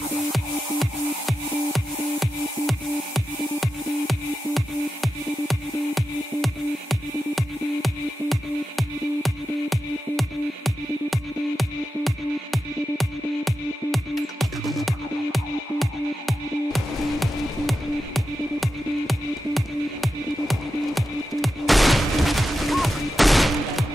Throwing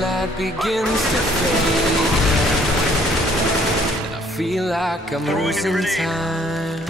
Sunlight begins to fade. And I feel like I'm losing time.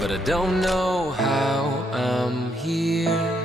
But I don't know how I'm here.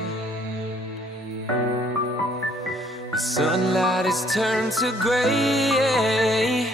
The sunlight has turned to gray.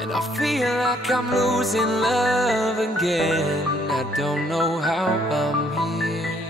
And I feel like I'm losing love again. I don't know how I'm here.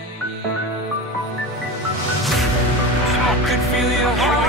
I could feel your heartbeat.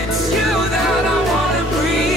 It's you that I wanna breathe.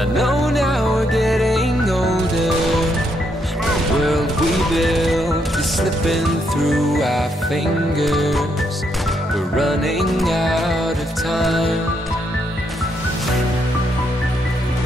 I know now we're getting older. The world we built is slipping through our fingers. We're running out of time.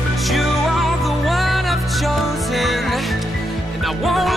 But you are the one I've chosen, and I won't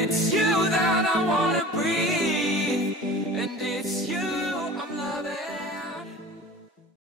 it's you that I wanna breathe.